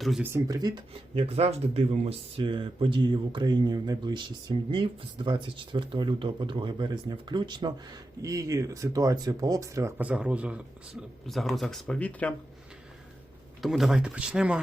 Друзі, всім привіт! Як завжди, дивимось е, події в Україні в найближчі 7 днів з 24 лютого по 2 березня включно, і ситуацію по обстрілах, по загрозу, загрозах з повітря. Тому давайте почнемо.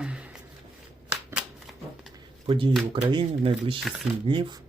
Події в Україні в найближчі 7 днів.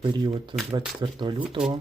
Період з 24 лютого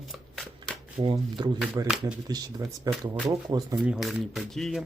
по 2 березня 2025 року. Основні головні події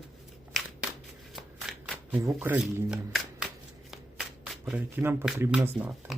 в Україні, про які нам потрібно знати.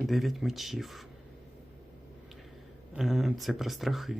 Дев'ять мечів. Е, Це про страхи,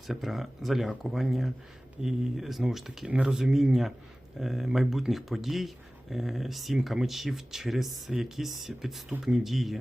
це про залякування і знову ж таки нерозуміння е, майбутніх подій, Е, сімка мечів через якісь підступні дії.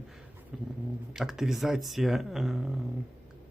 Активізація,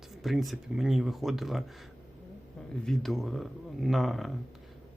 в принципі, мені виходило відео на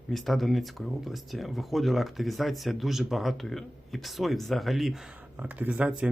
міста Донецької області. Виходила активізація дуже багато ІПСО і взагалі активізація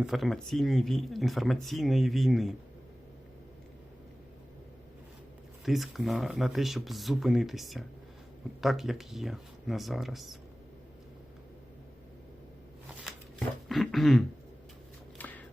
інформаційної, війни. Тиск на, на те, щоб зупинитися. От так, як є на зараз.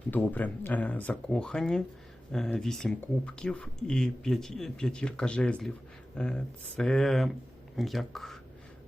Добре. Е, Закохані, е, вісім кубків і п'ятірка жезлів. Е, Це як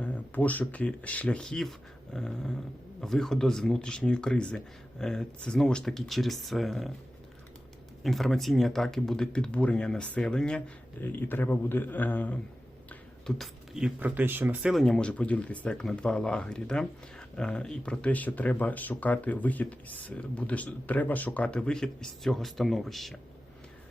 е, пошуки шляхів е, виходу з внутрішньої кризи. Е, Це знову ж таки через е, інформаційні атаки буде підбурення населення, е, і треба буде тут і про те, що населення може поділитися як на два лагері, да? І про те, що треба шукати вихід із буде треба шукати вихід із цього становища.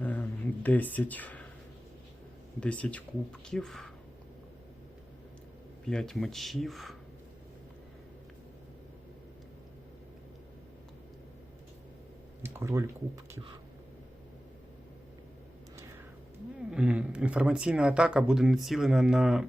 Е, 10, 10 кубків, 5 мечів. Король кубків. Інформаційна атака буде націлена на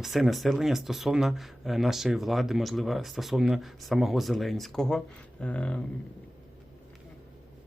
все населення стосовно е, нашої влади, можливо, стосовно самого Зеленського. Е,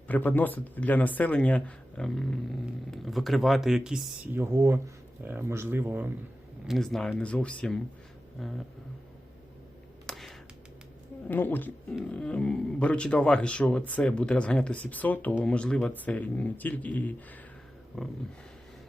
Преподносити для населення, ем, викривати якісь його, е, можливо, не знаю, не зовсім. Ну, беручи до уваги, що це буде розганяти СІПСО, то можливо це не тільки і ем,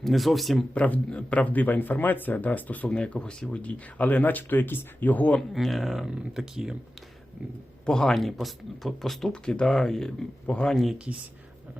не зовсім прав- правдива інформація да, стосовно якогось його дій, але начебто якісь його е, такі погані поступки, да, погані якісь е,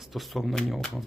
стосовно нього.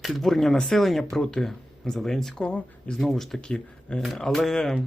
Підбурення населення проти Зеленського, і знову ж таки, е, але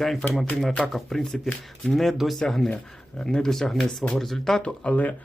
ця інформативна атака, в принципі, не досягне, не досягне свого результату, але е,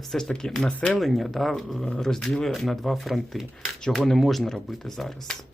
все ж таки населення да, е, розділи на два фронти, чого не можна робити зараз.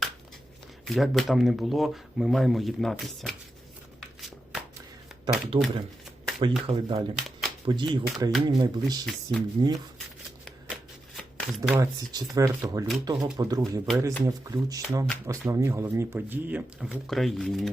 Як би там не було, ми маємо єднатися. Так, добре, поїхали далі. Події в Україні в найближчі 7 днів з 24 лютого по 2 березня включно основні головні події в Україні.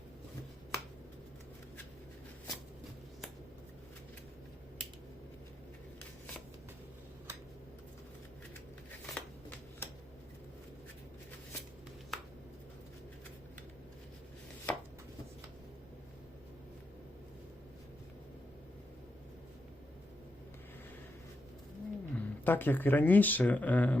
Так як і раніше, е,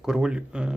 король е,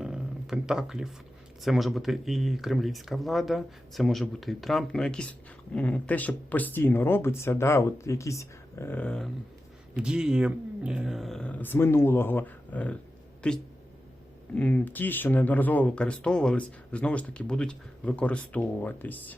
Пентаклів, це може бути і кремлівська влада, це може бути і Трамп, ну якісь те, що постійно робиться, да, от якісь е, дії е, з минулого, е, ті, що неодноразово використовувались, знову ж таки будуть використовуватись.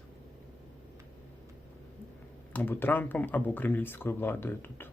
Або Трампом, або кремлівською владою. Тут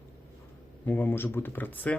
мова може бути про це.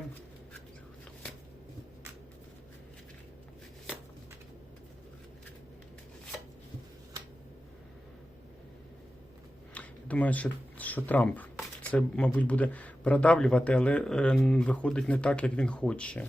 Я думаю, що, що Трамп це, мабуть, буде продавлювати, але е, виходить не так, як він хоче.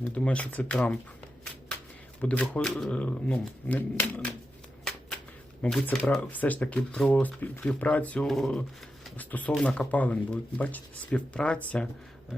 Я думаю, що це Трамп. Буде виходити. Ну, не, мабуть, це все ж таки про співпрацю стосовно копалин. Бо бачите, співпраця,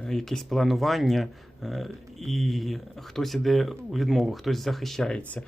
е, якесь планування, е, і хтось іде у відмову, хтось захищається.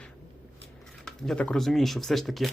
Я так розумію, що все ж таки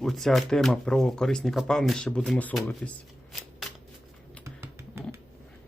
оця тема про корисні копалини ще буде мусолитись.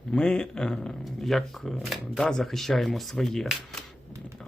Ми, е, як да, захищаємо своє,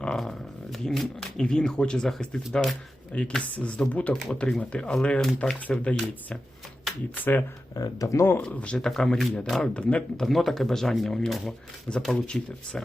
а він, і він хоче захистити, да, якийсь здобуток отримати, але не так все вдається. І це давно вже така мрія, да, давно, давно таке бажання у нього заполучити це.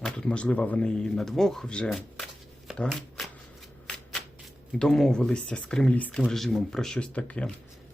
А тут, можливо, вони і на двох вже так, домовилися з кремлівським режимом про щось таке,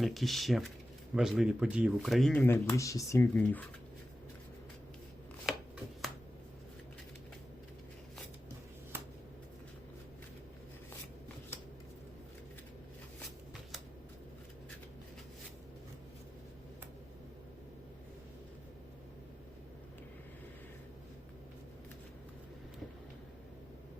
які ще важливі події в Україні в найближчі сім днів.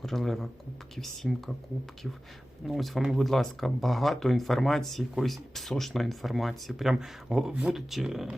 Королева кубків, сімка кубків. Ну, ось вам, будь ласка, багато інформації, якоїсь псошної інформації. Прям будуть е,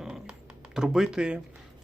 трубити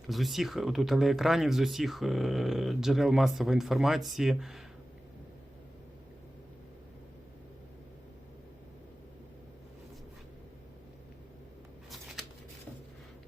з усіх тут телеекранів, з усіх е, джерел масової інформації.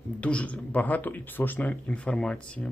Дуже багато і псошної інформації.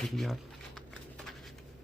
Дев'ят.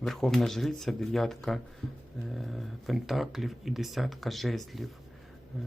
Верховна жриця, дев'ятка е, пентаклів і десятка жезлів. Е?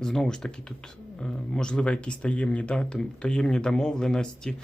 Знову ж таки, тут е, можливо якісь таємні, да, таємні домовленості.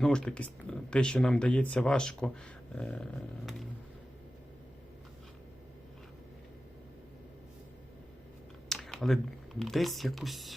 Знову ж таки, те, що нам дається важко. е, Але десь якусь.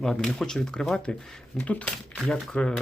Ладно, не хочу відкривати. Ну, Тут як е,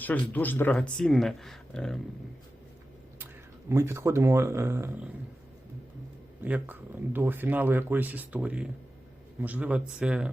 щось дуже дорогоцінне. Е, Ми підходимо як до фіналу якоїсь історії. Можливо, це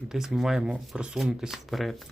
десь ми маємо просунутися вперед.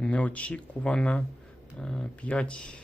Неочікувана. е, П'ять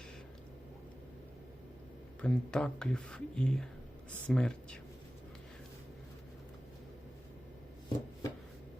пентаклів і смерть.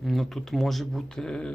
Ну тут може бути, е,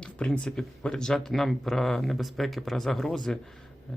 в принципі, попереджати нам про небезпеки, про загрози, е,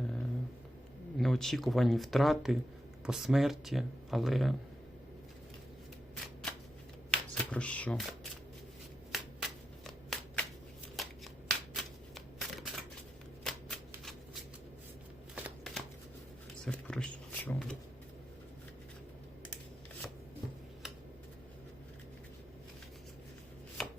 неочікувані втрати по смерті, але це про що? Це про?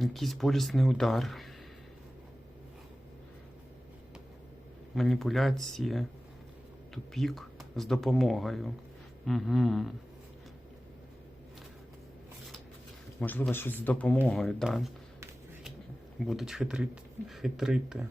Якийсь болісний удар. Маніпуляції, тупік з допомогою. Угу. Можливо, щось з допомогою, да. Будуть хитрити. хитрити.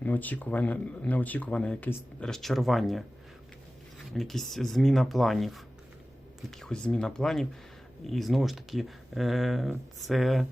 Неочікуване, неочікуване якесь розчарування, якісь зміна планів. Якихось зміна планів. І знову ж таки, е, це е,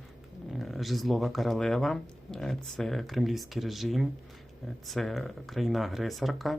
Жезлова королева, е, це кремлівський режим, це країна-агресорка.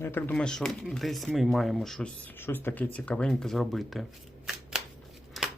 Я так думаю, що десь ми маємо щось, щось таке цікавеньке зробити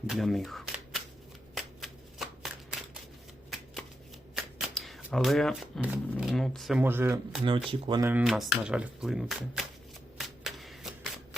для них. Але ну, це може неочікувано на нас, на жаль, вплинути.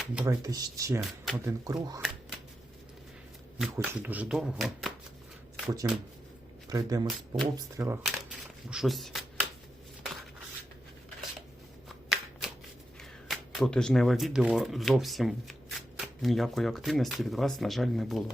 Давайте ще один круг. Не хочу дуже довго. Потім пройдемось по обстрілах. Бо щось то тижневе відео зовсім ніякої активності від вас, на жаль, не було.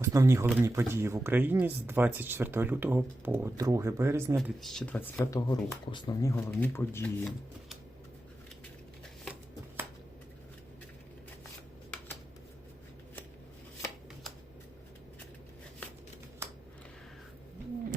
Основні головні події в Україні з 24 лютого по 2 березня 2025 року. Основні головні події.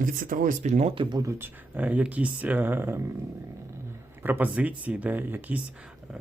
Від світової спільноти будуть е, якісь е, пропозиції, де якісь е,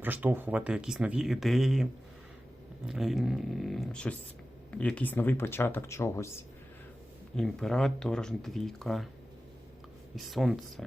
проштовхувати якісь нові ідеї, щось, якийсь новий початок чогось. Імператор, двійка і сонце.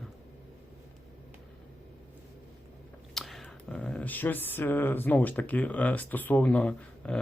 Е, Щось е, знову ж таки е, стосовно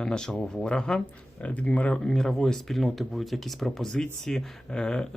нашого ворога. Від мірової спільноти будуть якісь пропозиції,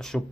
щоб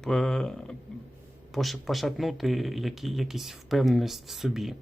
пошатнути які, якісь впевненість в собі.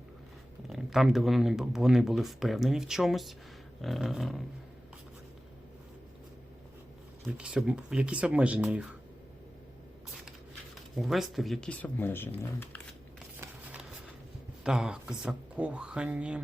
Там, де вони, вони були впевнені в чомусь, е, якісь, об, якісь обмеження їх увести в якісь обмеження. Так, закохані.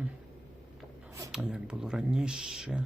Як було раніше.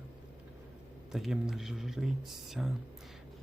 Таємна жриця.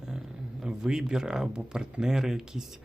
е, Вибір або партнери якісь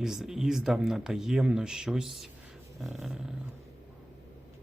із, іздавна таємно щось, е,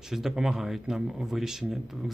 щось допомагають нам у вирішенні в-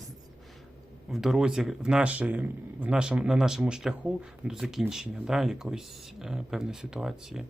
дорозі, в нашій, в нашому, на нашому шляху до закінчення да, якоїсь е, певної ситуації.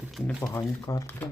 Такі непогані карти.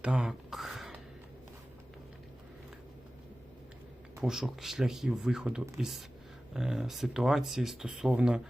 Так. Пошук шляхів виходу із е, ситуації стосовно е,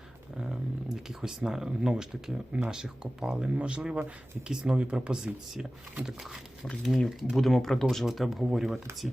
якихось на, знову ж таки наших копалин, можливо, якісь нові пропозиції. Ну, так розумію, будемо продовжувати обговорювати ці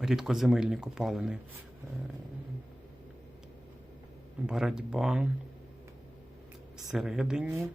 рідкоземельні копалини. Е, боротьба всередині. Е,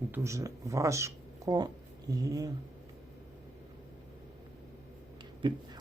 дуже важко і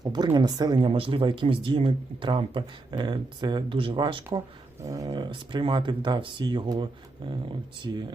обурення населення, можливо, якимись діями Трампа. Е, Це дуже важко е, сприймати да, всі його е, ці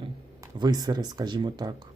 висери, скажімо так,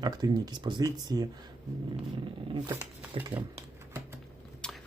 активні якісь позиції. Так, таке.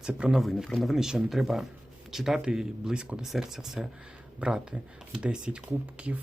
Це про новини. Про новини, що не треба читати і близько до серця все брати. 10 кубків,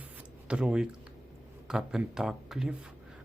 тройка пентаклів.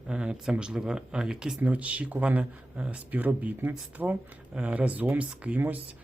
Е, Це можливо е, якесь неочікуване е, співробітництво разом з кимось,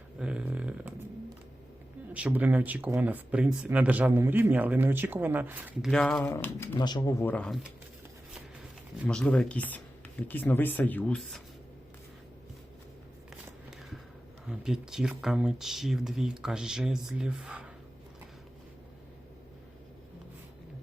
що буде неочікувано в принципі на державному рівні, але неочікувано для нашого ворога. Можливо, якийсь, якийсь новий союз. П'ятірка мечів, двійка жезлів.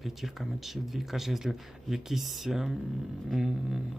П'ятірка мечів, двійка жезлів. Якісь ем,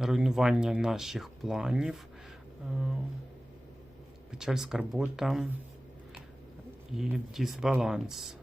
руйнування наших планів. Е, Печаль скарбота і дисбаланс.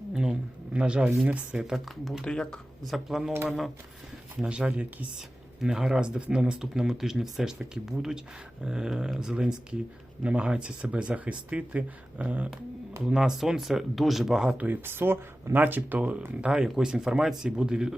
Ну, на жаль, не все так буде, як заплановано. На жаль, якісь негаразди на наступному тижні все ж таки будуть. Е, Зеленський намагається себе захистити. Луна Сонце дуже багато і ПСО, начебто да, якоїсь інформації буде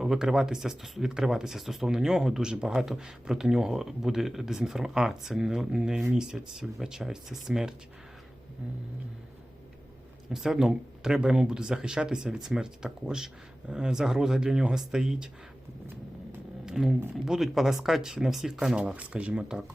викриватися, відкриватися стосовно нього. Дуже багато проти нього буде дезінформація. А, це не, місяць, вибачаюсь, це смерть. Все одно треба йому буде захищатися від смерті також. Е, Загроза для нього стоїть. Ну, будуть полоскати на всіх каналах, скажімо так.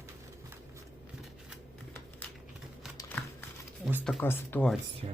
Ось така ситуація.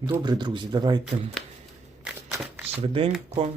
Добре, друзі, давайте швиденько.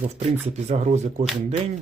Бо, в принципі, загрози кожен день.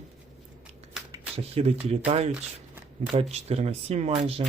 Шахіди літають 24 на 7 майже.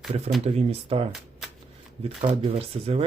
Прифронтові міста від Кабів РСЗВ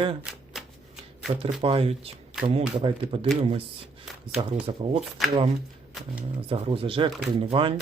потерпають. Тому давайте подивимось загроза по обстрілам, е, загроза жертв, руйнувань.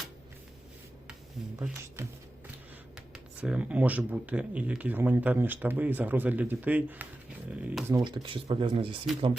Бачите? Це може бути і якісь гуманітарні штаби, і загроза для дітей, е, і знову ж таки щось пов'язане зі світлом.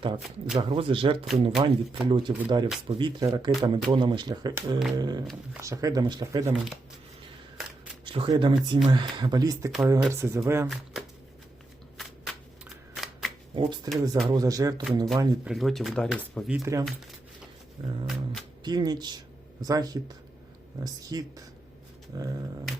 Так, загрози жертв руйнувань від прильотів ударів з повітря, ракетами, дронами, шляхе, е, шахедами, шляхедами, шлюхедами цими, балістикою, РСЗВ. Обстріли, загроза жертв, руйнувань від прильотів ударів з повітря, е, північ, захід, схід,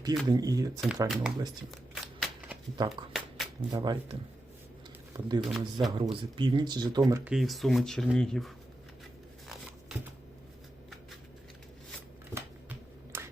південь і центральна області. Так, давайте подивимось загрози. Північ, Житомир, Київ, Суми, Чернігів.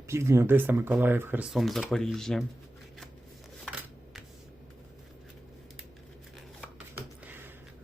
Південь, Одеса, Миколаїв, Херсон, Запоріжжя.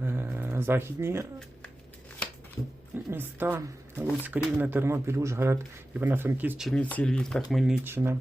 Е, Західні міста Луцьк, Рівне, Тернопіль, Ужгород, Івано-Франківськ, Чернівці, Львів та Хмельниччина,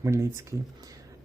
Хмельницький.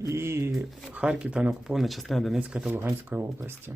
І Харків та неокупована частина Донецької та Луганської області.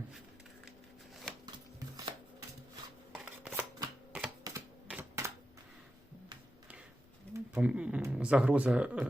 Загроза е,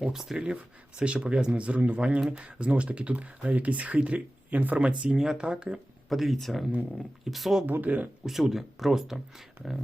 обстрілів, все, що пов'язане з руйнуваннями. Знову ж таки, тут е, якісь хитрі інформаційні атаки. Подивіться, ну, ІПСО буде усюди просто. Е,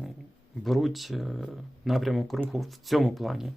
Беруть е, напрямок руху в цьому плані.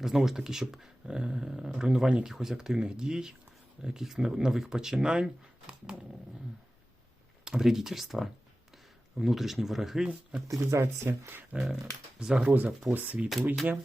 Знову ж таки, щоб е, руйнування якихось активних дій, якихось нових починань, вредительства, внутрішні вороги, активізація, загроза по світлу є.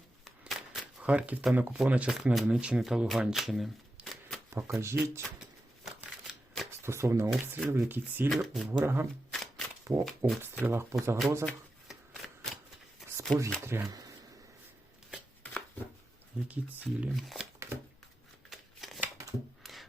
Харків та неокупована частина Донеччини та Луганщини. Покажіть стосовно обстрілів, які цілі у ворога по обстрілах, по загрозах з повітря. Які цілі?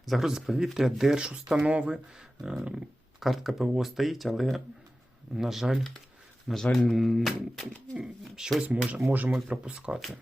Загрози з повітря, держустанови. Е, Картка ПВО стоїть, але, на жаль, на жаль, щось мож, можемо і пропускати.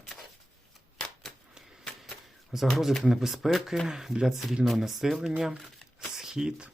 Загрози та небезпеки для цивільного населення, схід,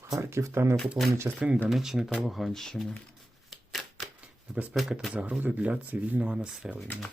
Харків та неокуповані частини Донеччини та Луганщини. Небезпека та загрози для цивільного населення.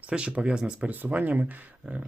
Все, що пов'язане з пересуваннями, е,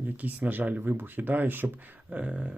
якісь, на жаль, вибухи, да, і щоб е,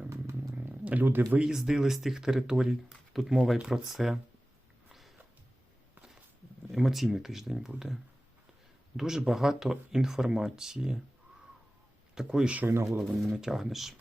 люди виїздили з тих територій. Тут мова і про це. Емоційний тиждень буде. Дуже багато інформації. Такої, що і на голову не натягнеш.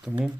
Тому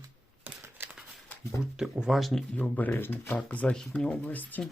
будьте уважні і обережні. Так, Західні області.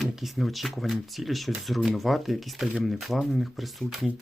Якісь неочікувані цілі, щось зруйнувати, якийсь таємний план у них присутній.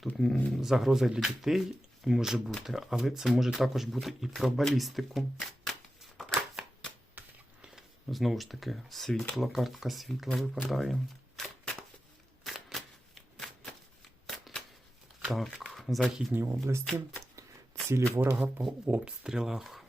Тут загроза для дітей може бути, але це може також бути і про балістику. Знову ж таки, світло, картка світла випадає. Так, Західній області. Цілі ворога по обстрілах.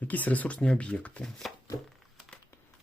Якісь ресурсні об'єкти.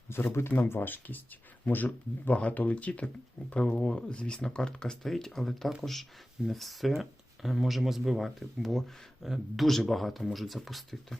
Зробити нам важкість. Може багато летіти. ПВО, звісно, картка стоїть, але також не все можемо збивати, бо е, дуже багато можуть запустити.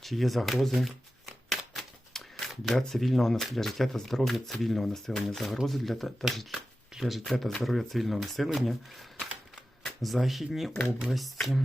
Чи є загрози для цивільного для життя та здоров'я цивільного населення? Загрози для, та для життя та здоров'я цивільного населення Західній області.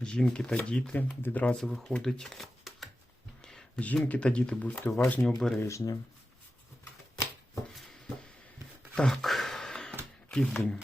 Жінки та діти відразу виходить. Жінки та діти, будьте уважні, обережні. Так, південь.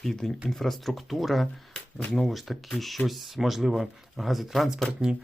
Південь. Інфраструктура. Знову ж таки, щось, можливо, газотранспортні.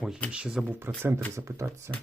Ой, я ще забув про центр запитатися.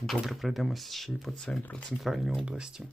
Добре, пройдемося ще й по центру, центральній області.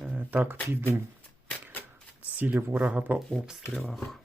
Е, Так, південь. Цілі ворога по обстрілах.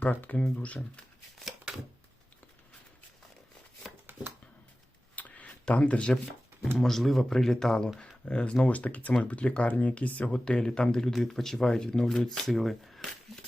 Картки не дуже. Там, де вже можливо прилітало. Е, Знову ж таки, це можуть бути лікарні, якісь готелі, там, де люди відпочивають, відновлюють сили.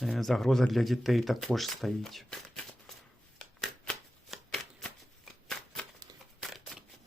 Е, Загроза для дітей також стоїть.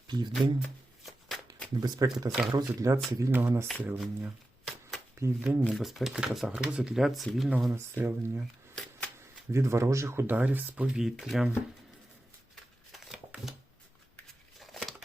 Південь. Небезпеки та загрози для цивільного населення. Південь, небезпеки та загрози для цивільного населення. Від ворожих ударів з повітря.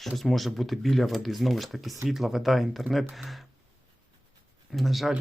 Щось може бути біля води. Знову ж таки, світла, вода, інтернет. На жаль,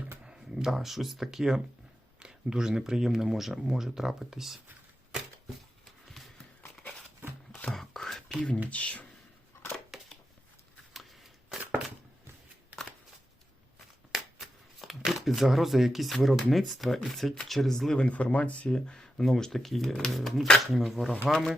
да, щось таке дуже неприємне може, може трапитись. Так, північ. Тут під загрозою якісь виробництва, і це через злив інформації, знову ж таки, е, внутрішніми ворогами.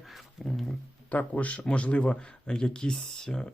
Також, можливо, якісь е,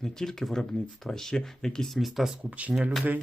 не тільки виробництва, а ще якісь міста скупчення людей.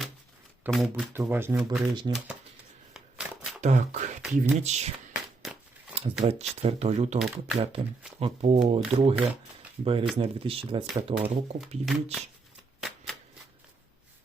Тому будьте уважні, обережні. Так, північ з 24 лютого по 5, по 2 березня 2025 року північ.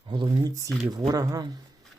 Головні цілі ворога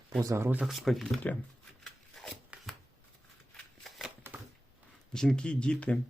по загрозах з повітря. Жінки, діти,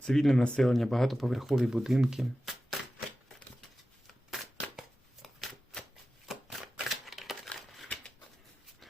цивільне населення, багатоповерхові будинки.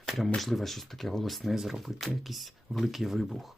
Прям можливо щось таке голосне зробити, якийсь великий вибух.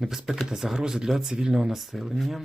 Небезпеки та загрози для цивільного населення.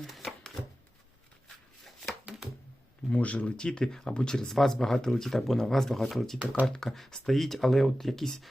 Може летіти, або через вас багато летіти, або на вас багато летіти. Картка стоїть, але от якісь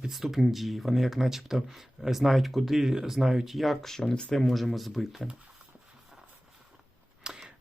підступні дії. Вони як начебто е, знають куди, знають як, що не все можемо збити.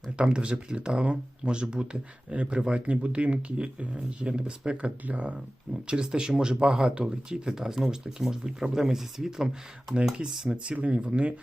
Е, Там, де вже прилітало, може бути е, приватні будинки, є небезпека для ну, через те, що може багато летіти. Да, знову ж таки, можуть бути проблеми зі світлом, на якісь націлені вони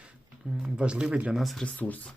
важливий для нас ресурс.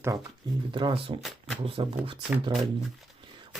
Так, і відразу бо забув центральні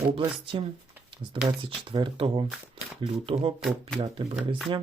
області з 24 лютого по 5 березня.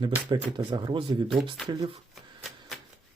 Небезпеки та загрози від обстрілів,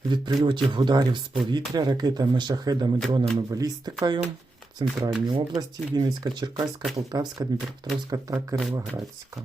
від прильотів ударів з повітря, ракетами, шахедами, дронами, балістикою. Центральні області Вінницька, Черкаська, Полтавська, Дніпропетровська та Кировоградська.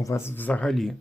У вас взагалі,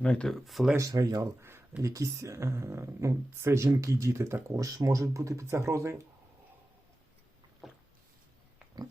знаєте, флеш-роял, якісь, е, ну, це жінки і діти також можуть бути під загрозою.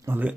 Але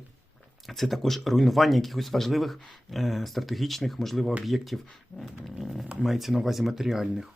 це також руйнування якихось важливих е, стратегічних, можливо, об'єктів, мається на увазі матеріальних.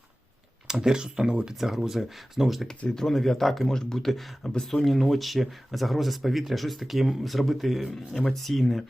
Держустанови під загрозою. Знову ж таки, ці дронові атаки можуть бути безсонні ночі, загрози з повітря, щось таке зробити емоційне,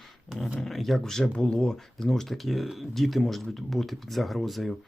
як вже було. Знову ж таки, діти можуть бути- під загрозою.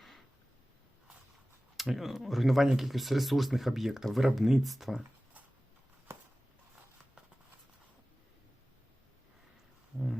Е, Руйнування якихось ресурсних об'єктів, виробництва.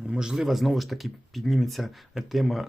Можливо, знову ж таки підніметься тема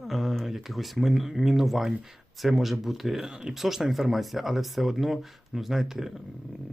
е, якихось мінувань. Це може бути і псошна інформація, але все одно, ну знаєте,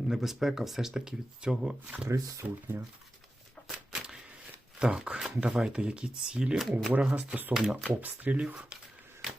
небезпека все ж таки від цього присутня. Так, давайте, які цілі у ворога стосовно обстрілів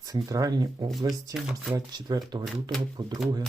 Центральній області з 24 лютого по 2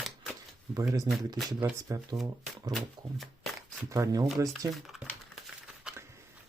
березня 2025 року. Центральній області.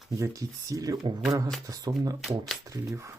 Які цілі у ворога стосовно обстрілів?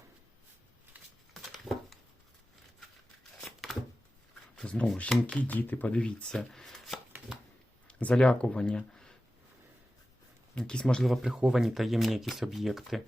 Знову жінки, діти, подивіться. Залякування. Якісь, можливо, приховані таємні якісь об'єкти.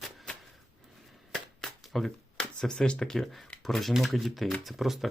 Але це все ж таки про жінок і дітей. Це просто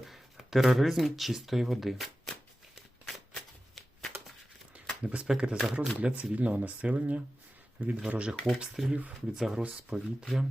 тероризм чистої води. Небезпеки та загрози для цивільного населення від ворожих обстрілів, від загроз з повітря.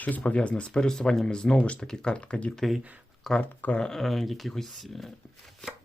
Щось пов'язане з пересуваннями, знову ж таки, картка дітей, картка е, якихось е,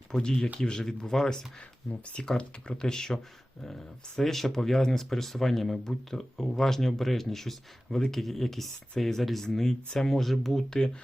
подій, які вже відбувалися. Ну, всі картки про те, що е, все, що пов'язане з пересуваннями, будьте уважні, обережні, щось велике, якісь це залізниця може бути, е,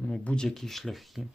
ну, будь-які шляхи.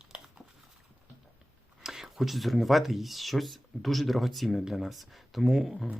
Хочуть зруйнувати і щось дуже дорогоцінне для нас. Тому м,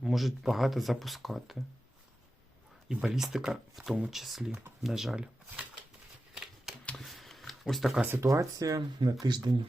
можуть багато запускати. і балістика в тому числі, на жаль. Ось така ситуація на тиждень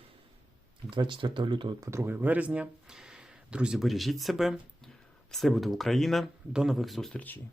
24 лютого по 2 березня. Друзі, бережіть себе. Все буде Україна. До нових зустрічей.